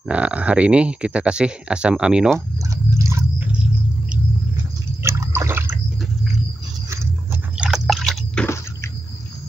Nah, hari ini kita kasih asam amino.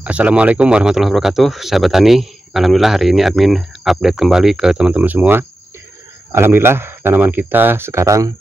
Assalamualaikum warahmatullahi wabarakatuh, sahabat tani. Alhamdulillah hari ini admin update kembali ke teman-teman semua. Alhamdulillah tanaman kita sekarang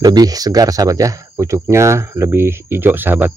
lebih segar sahabat ya, pucuknya lebih hijau sahabat.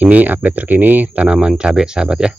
Ini update terkini tanaman cabai sahabat ya.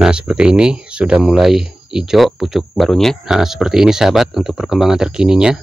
Nah seperti ini sudah mulai hijau pucuk barunya. Nah seperti ini sahabat untuk perkembangan terkininya.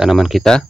Tanaman kita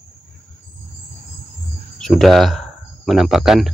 sudah menampakkan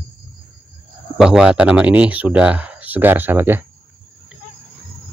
bahwa tanaman ini sudah segar sahabat ya.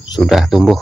Sudah tumbuh.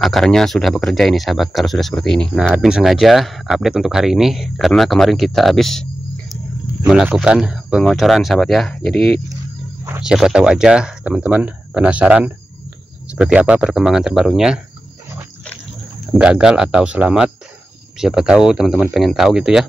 Akarnya sudah bekerja ini sahabat kalau sudah seperti ini. Nah admin sengaja update untuk hari ini karena kemarin kita habis melakukan pengocoran sahabat ya. Jadi siapa tahu aja teman-teman penasaran seperti apa perkembangan terbarunya? Gagal atau selamat? Siapa tahu teman-teman pengen tahu gitu ya.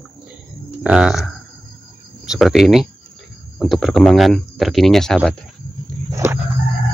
Nah seperti ini untuk perkembangan terkininya sahabat.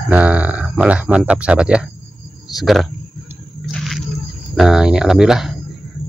Nah malah mantap sahabat ya. Seger. Nah ini alhamdulillah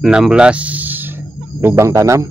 16 lubang tanam.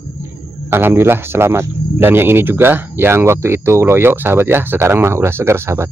Alhamdulillah selamat. Dan yang ini juga yang waktu itu loyo sahabat ya sekarang mah udah seger sahabat.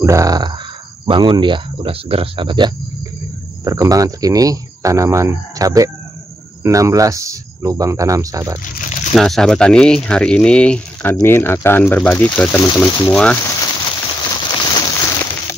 Udah bangun dia udah seger sahabat ya. Perkembangan terkini tanaman cabai 16 lubang tanam sahabat. Nah sahabat tani hari ini admin akan berbagi ke teman-teman semua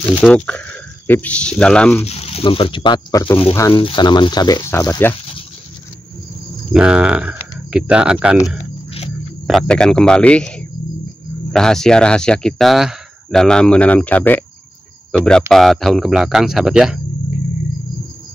untuk tips dalam mempercepat pertumbuhan tanaman cabai sahabat ya. Nah kita akan praktekkan kembali rahasia-rahasia kita dalam menanam cabai beberapa tahun ke belakang sahabat ya.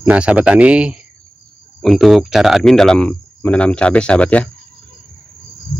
Nah sahabat tani untuk cara admin dalam menanam cabai sahabat ya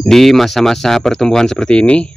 di masa-masa pertumbuhan seperti ini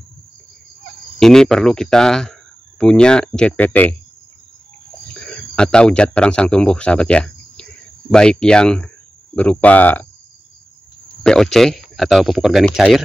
ini perlu kita punya PT atau zat perangsang tumbuh sahabat ya. Baik yang berupa POC atau pupuk organik cair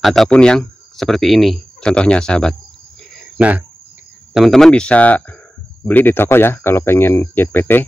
ataupun yang seperti ini contohnya sahabat. Nah teman-teman bisa beli di toko ya kalau pengen PT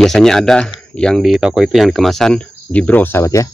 biasanya ada yang di toko itu yang dikemasan gibro sahabat ya.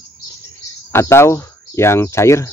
Atau yang cair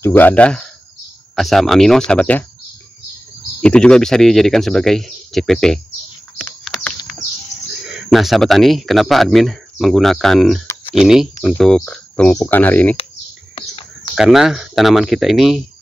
juga ada asam amino sahabat ya. Itu juga bisa dijadikan sebagai CPT nah sahabat tani kenapa admin menggunakan ini untuk pemupukan hari ini? Karena tanaman kita ini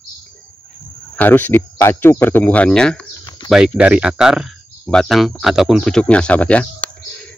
harus dipacu pertumbuhannya baik dari akar, batang ataupun pucuknya sahabat ya.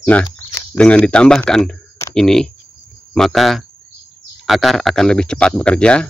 Nah, dengan ditambahkan ini maka akar akan lebih cepat bekerja,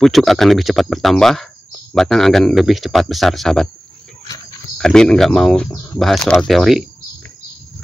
pucuk akan lebih cepat bertambah, batang akan lebih cepat besar sahabat. Admin enggak mau bahas soal teori,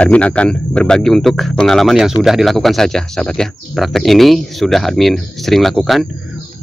admin akan berbagi untuk pengalaman yang sudah dilakukan saja sahabat ya. Praktek ini sudah admin sering lakukan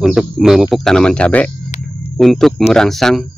untuk memupuk tanaman cabai untuk merangsang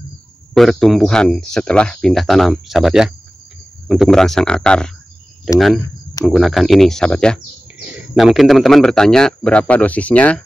pertumbuhan setelah pindah tanam sahabat ya. Untuk merangsang akar dengan menggunakan ini sahabat ya. Nah mungkin teman-teman bertanya berapa dosisnya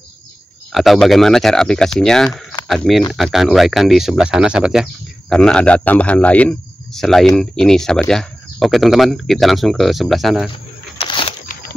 atau bagaimana cara aplikasinya admin akan uraikan di sebelah sana sahabat ya. Karena ada tambahan lain selain ini sahabat ya. Oke teman-teman kita langsung ke sebelah sana.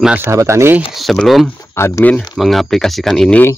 Nah sahabat tani sebelum admin mengaplikasikan ini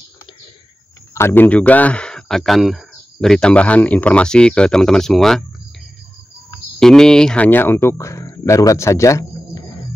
admin juga akan beri tambahan informasi ke teman-teman semua. Ini hanya untuk darurat saja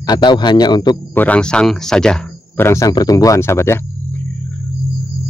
atau hanya untuk perangsang saja perangsang pertumbuhan sahabat ya.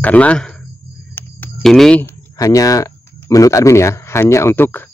Karena ini hanya menurut admin ya hanya untuk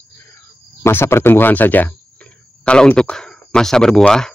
masa pertumbuhan saja. Kalau untuk masa berbuah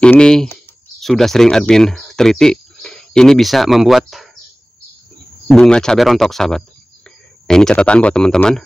ini sudah sering admin teliti ini bisa membuat bunga cabai rontok sahabat nah ini catatan buat teman-teman.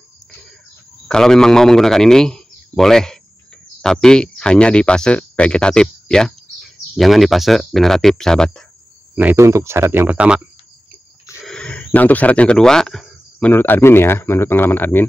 Kalau memang mau menggunakan ini boleh. Tapi hanya di fase vegetatif ya. Jangan di fase generatif sahabat. Nah itu untuk syarat yang pertama. Nah untuk syarat yang kedua menurut admin ya menurut pengalaman admin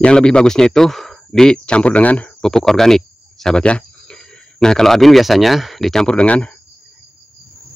yang lebih bagusnya itu dicampur dengan pupuk organik sahabat ya. Nah kalau admin biasanya dicampur dengan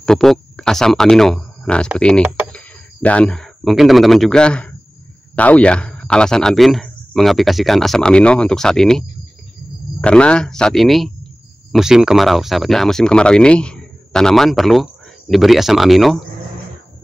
pupuk asam amino. Nah seperti ini. Dan mungkin teman-teman juga tahu ya alasan admin mengaplikasikan asam amino untuk saat ini? Karena saat ini musim kemarau sahabat. Nah musim kemarau ini tanaman perlu diberi asam amino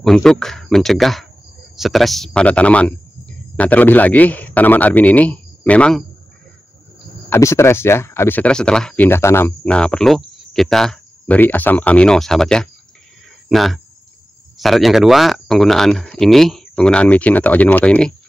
untuk mencegah stres pada tanaman. Nah terlebih lagi tanaman admin ini memang habis stres ya habis stres setelah pindah tanam. Nah perlu kita beri asam amino sahabat ya. Nah syarat yang kedua penggunaan ini penggunaan micin atau Ajinomoto ini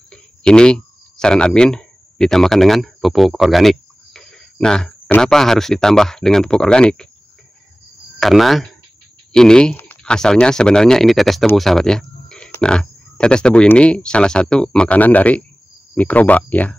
ini saran admin ditambahkan dengan pupuk organik. Nah kenapa harus ditambah dengan pupuk organik? Karena ini asalnya sebenarnya ini tetes tebu sahabat ya. Nah tetes tebu ini salah satu makanan dari mikroba ya.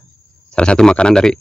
Salah satu makanan dari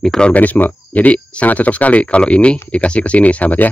mikroorganisme. Jadi sangat cocok sekali kalau ini dikasih ke sini sahabat ya.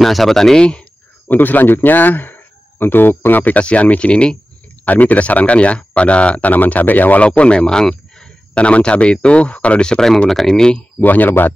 Nah sahabat tani untuk selanjutnya, untuk pengaplikasian micin ini, admin tidak sarankan ya pada tanaman cabai ya, walaupun memang tanaman cabai itu kalau dispray menggunakan ini buahnya lebat.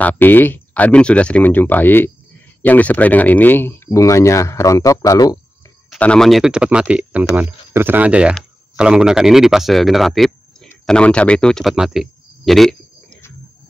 Tapi admin sudah sering menjumpai yang dispray dengan ini bunganya rontok lalu tanamannya itu cepat mati teman-teman. Terus terang aja ya, kalau menggunakan ini di fase generatif, tanaman cabai itu cepat mati. Jadi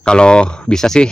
kalau bisa sih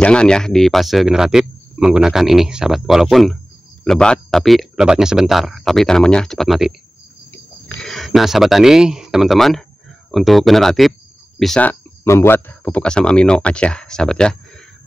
jangan ya di fase generatif menggunakan ini sahabat walaupun lebat tapi lebatnya sebentar tapi tanamannya cepat mati. Nah sahabat tani teman-teman untuk generatif bisa membuat pupuk asam amino aja sahabat ya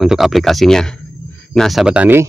untuk aplikasinya. Nah sahabat tani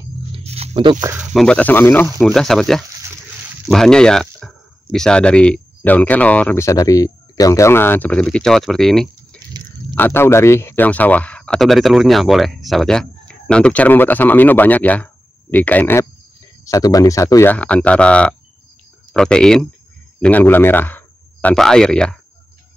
untuk membuat asam amino mudah sahabat ya. Bahannya ya bisa dari daun kelor bisa dari keong-keongan seperti bekicot seperti ini atau dari keong sawah atau dari telurnya boleh sahabat ya. Nah untuk cara membuat asam amino banyak ya di KNF satu banding satu ya antara protein dengan gula merah. Tanpa air ya.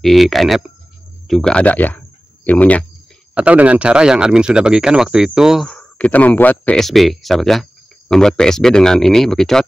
Di KNF juga ada ya ilmunya. Atau dengan cara yang admin sudah bagikan waktu itu kita membuat PSB sahabat ya. Membuat PSB dengan ini bekicot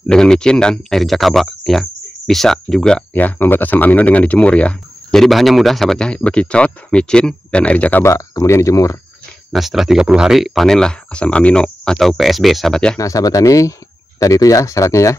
dengan micin dan air jakaba ya. Bisa juga ya membuat asam amino dengan dijemur ya. Jadi bahannya mudah sahabat ya. Bekicot micin dan air jakaba. Kemudian dijemur Nah setelah 30 hari panenlah asam amino atau PSB sahabat ya. Nah sahabat tani tadi itu ya syaratnya ya.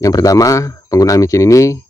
Yang pertama penggunaan micin ini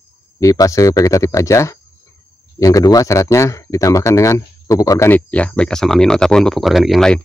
di fase vegetatif aja. Yang kedua syaratnya ditambahkan dengan pupuk organik ya baik asam amino ataupun pupuk organik yang lain.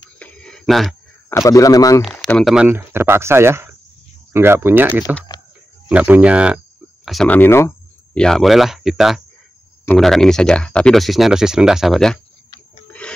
Nah apabila memang teman-teman terpaksa ya nggak punya gitu nggak punya asam amino ya bolehlah kita menggunakan ini saja tapi dosisnya dosis rendah sahabat ya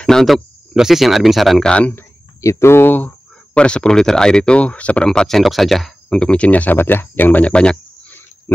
nah untuk dosis yang admin sarankan itu per 10 liter air itu seperempat sendok saja untuk micinnya sahabat ya jangan banyak-banyak.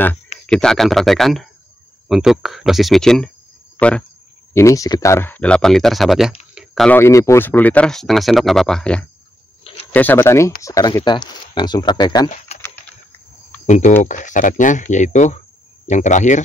Nah kita akan praktekkan untuk dosis micin per ini sekitar 8 liter sahabat ya. Kalau ini full 10 liter setengah sendok nggak apa-apa ya. Oke sahabat tani sekarang kita langsung praktekkan untuk syaratnya yaitu yang terakhir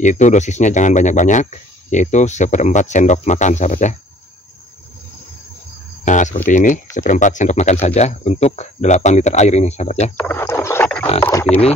yaitu dosisnya jangan banyak-banyak yaitu seperempat sendok makan sahabat ya Nah, seperti ini, seperempat sendok makan saja untuk 8 liter air ini, sahabat ya. Nah, seperti ini.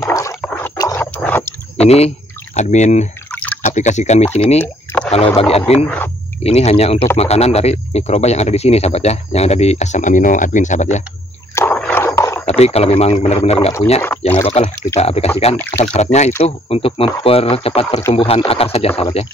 Ini admin aplikasikan micin ini kalau bagi admin ini hanya untuk makanan dari mikroba yang ada di sini, sahabat ya, yang ada di asam amino admin, sahabat ya. Tapi kalau memang benar-benar nggak punya, ya nggak apa-apa lah kita aplikasikan. Asal syaratnya itu untuk mempercepat pertumbuhan akar saja, sahabat ya.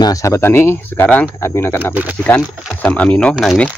Nah, sahabat tani, sekarang admin akan aplikasikan asam amino. Nah, ini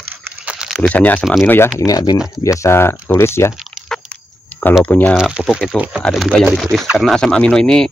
tulisannya asam amino ya. Ini admin biasa tulis ya. Kalau punya pupuk itu ada juga yang ditulis. Karena asam amino ini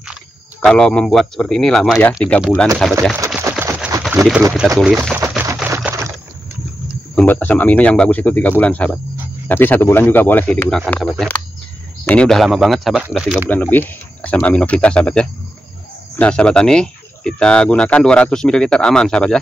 kalau membuat seperti ini lama ya tiga bulan sahabat ya. Jadi perlu kita tulis. Membuat asam amino yang bagus itu tiga bulan sahabat. Tapi satu bulan juga boleh sih digunakan sahabat ya. Ini udah lama banget sahabat. Udah tiga bulan lebih asam amino kita sahabat ya. Nah sahabat tani kita gunakan 200 ml aman sahabat ya.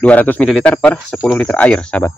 200 ml per 10 liter air sahabat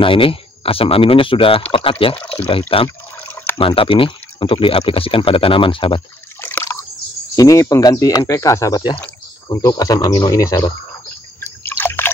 Nah ini asam aminonya sudah pekat ya, sudah hitam. Mantap ini untuk diaplikasikan pada tanaman sahabat. Ini pengganti NPK sahabat ya, untuk asam amino ini sahabat.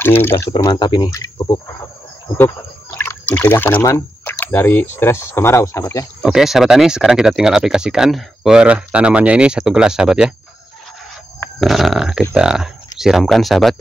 Ini udah super mantap ini pupuk untuk mencegah tanaman dari stres kemarau sahabat ya. Oke sahabat tani, sekarang kita tinggal aplikasikan per tanamannya ini satu gelas sahabat ya. Nah kita siramkan sahabat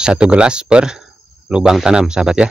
satu gelas per lubang tanam sahabat ya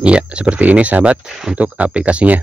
Iya seperti ini sahabat untuk aplikasinya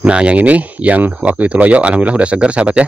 Nah, yang ini yang waktu itu loyo alhamdulillah udah segar sahabat ya.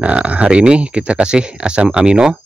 Nah, hari ini kita kasih asam amino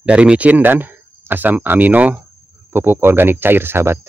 dari micin dan asam amino pupuk organik cair sahabat.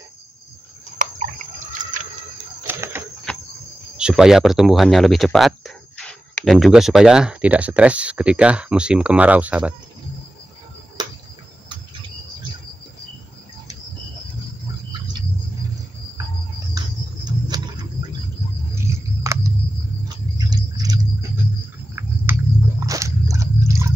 Supaya pertumbuhannya lebih cepat dan juga supaya tidak stres ketika musim kemarau sahabat.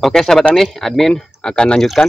Oke sahabat tani, admin akan lanjutkan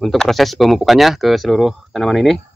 untuk proses pemupukannya ke seluruh tanaman ini.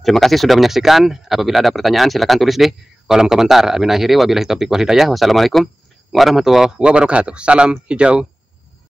Terima kasih sudah menyaksikan. Apabila ada pertanyaan silahkan tulis di kolom komentar. Admin akhiri wabillahi taufiq wal hidayah. Wassalamualaikum warahmatullahi wabarakatuh. Salam hijau